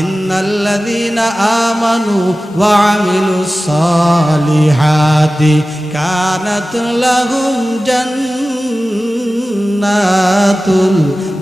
ইন্নাল্লাযীনা আমানু ওয়া আমিলুস সালিহাতি কানাত লাহুম জান্নাতুল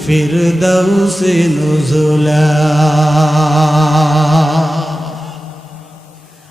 ফিরদাউসি নুজুলা।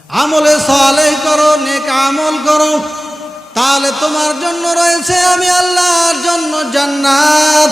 আমলে সালেহ করো, নেক আমল করো, তাহলে তোমার জন্য রয়েছে আমি আল্লাহর জন্য জান্নাত।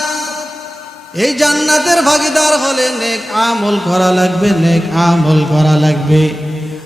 এই জান্নাতের ভাগিদার হলে নেক আমল করা লাগবে, নেক আমল করা লাগবে।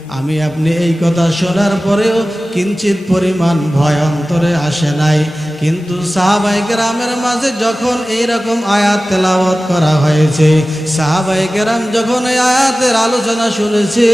আমি আপনি এই কথা শোনার পরেও কিঞ্চিত পরিমাণ ভয় অন্তরে আসে নাই। কিন্তু সাহাবাই গ্রামের মাঝে যখন এই রকম আয়াত তেলাওয়াত করা হয়েছে সাহাবাই গ্রাম যখন এই আয়াতের আলোচনা শুনেছে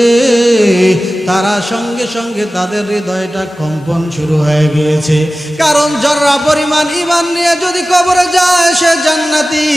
তারা সঙ্গে সঙ্গে তাদের হৃদয়টা কম্পন শুরু হয়ে গিয়েছে। কারণ জর্রা পরিমাণ ইমান নিয়ে যদি কবরে যায়, সে জান্নাতি।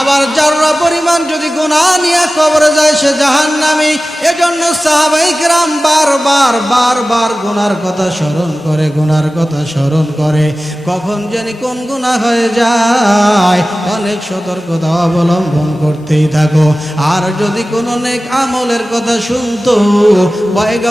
আবার জর্রা পরিমাণ যদি গুণা নিয়ে কবরে যায়, সে জাহান্নামি। এজন্য সাহাবাই গ্রাম বারবার বারবার গুনার কথা স্মরণ করে, গুনার কথা স্মরণ করে। কখন জানি কোন গুণা হয়ে যায়, অনেক সতর্কতা অবলম্বন করতেই থাকো। আর যদি কোনো নেক আমলের কথা শুনতো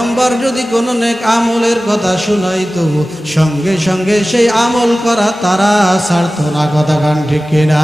পয়গম্বর যদি কোনো নেক আমলের কথা শুনাইতো সঙ্গে সঙ্গে সেই আমল করা তারা ছাড়তো না, কথা গান ঠিক কিনা?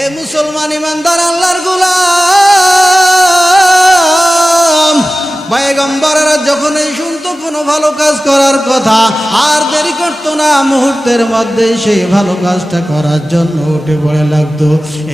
এ মুসলমান ইমানদার, আল্লাহর গুলাম। পয়গম্বরেরা যখন এই শুনতো কোনো ভালো কাজ করার কথা, আর দেরি করতো না মুহূর্তের মধ্যে সেই ভালো কাজটা করার জন্য উঠে পড়ে লাগতো।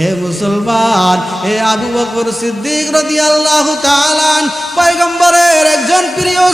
এ মুসলমান, এ আবু বকর সিদ্দিক পয়গম্বরের একজন প্রিয়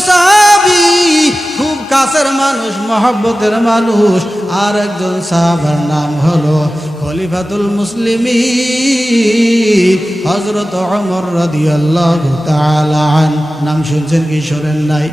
সাহাবী, খুব কাছের মানুষ, মহব্বতের মানুষ। আর একজন সাহাবার নাম হলো খলিফাতুল মুসলিমিন হজরত অমর রাদিয়াল্লাহু তাআলা নাম শুনছেন কি, শোনেন নাই?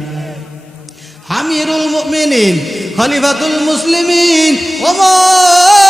হামিরুল মুমিনিন, খলিফাতুল মুসলিমিন, ওমর!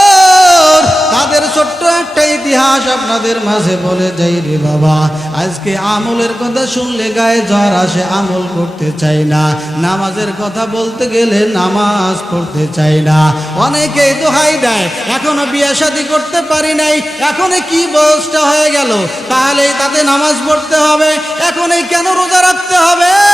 তাদের ছোট্ট একটা ইতিহাস আপনাদের মাঝে বলে যাই রে বাবা। আজকে আমলের কথা শুনলে গায়ে জ্বর আসে, আমল করতে চাই না। নামাজের কথা বলতে গেলে নামাজ পড়তে চাই না। অনেকেই দোহাই দেয়, এখনও বিয়ে শাদি করতে পারি নাই, এখনও কি বয়সটা হয়ে গেল? তাহলেই তাতে নামাজ পড়তে হবে, এখনই কেন রোজা রাখতে হবে? তো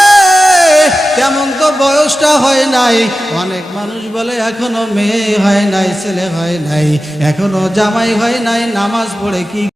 বয়সটা হয় নাই। অনেক মানুষ বলে, এখনও মেয়ে হয় নাই, ছেলে হয় নাই, এখনও জামাই হয় নাই, নামাজ পড়ে কি